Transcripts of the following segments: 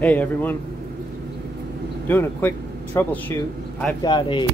Hey everyone, doing a quick troubleshoot. I've got a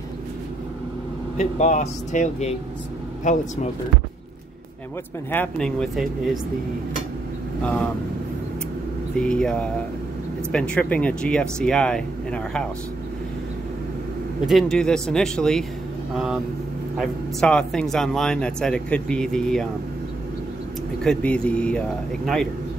Pit Boss tailgate pellet smoker and what's been happening with it is the um, the uh, it's been tripping a GFCI in our house. It didn't do this initially. Um, I saw things online that said it could be the um, it could be the uh, igniter.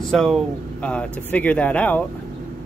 So uh, to figure that out,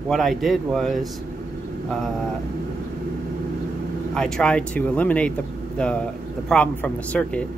what I did was uh, I tried to eliminate the, the, the problem from the circuit.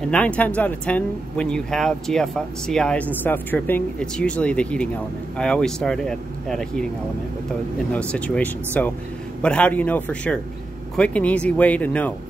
And nine times out of 10, when you have GFCIs and stuff tripping, it's usually the heating element. I always start at, at a heating element with in those situations. So, but how do you know for sure? Quick and easy way to know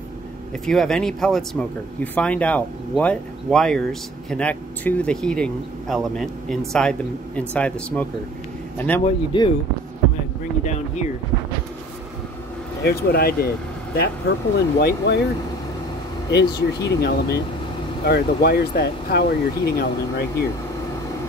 if you have any pellet smoker, you find out what wires connect to the heating element inside the inside the smoker. And then what you do, I'm to bring you down here. Here's what I did. That purple and white wire is your heating element, or the wires that power your heating element right here.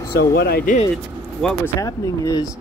So what I did, what was happening is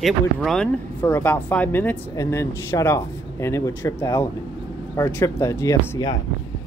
it would run for about five minutes and then shut off and it would trip the element or trip the GFCI.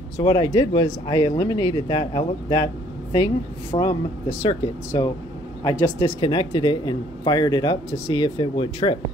So what I did was I eliminated that that thing from the circuit. So I just disconnected it and fired it up to see if it would trip.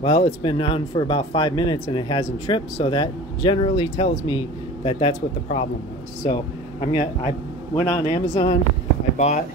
Well, it's been on for about five minutes and it hasn't tripped, so that generally tells me that that's what the problem was. So I'm gonna, I went on Amazon, I bought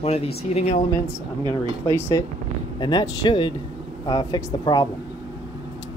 one of these heating elements, I'm gonna replace it, and that should uh, fix the problem.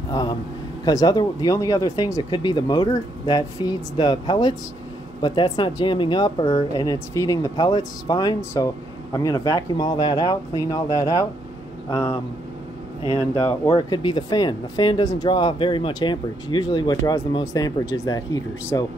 Um, because other the only other things it could be the motor that feeds the pellets but that's not jamming up or and it's feeding the pellets fine so I'm gonna vacuum all that out clean all that out um, and uh, or it could be the fan. The fan doesn't draw very much amperage. Usually what draws the most amperage is that heater. So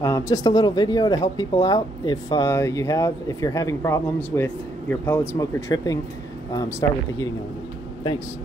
um, just a little video to help people out. If uh, you have if you're having problems with your pellet smoker tripping um, start with the heating element. Thanks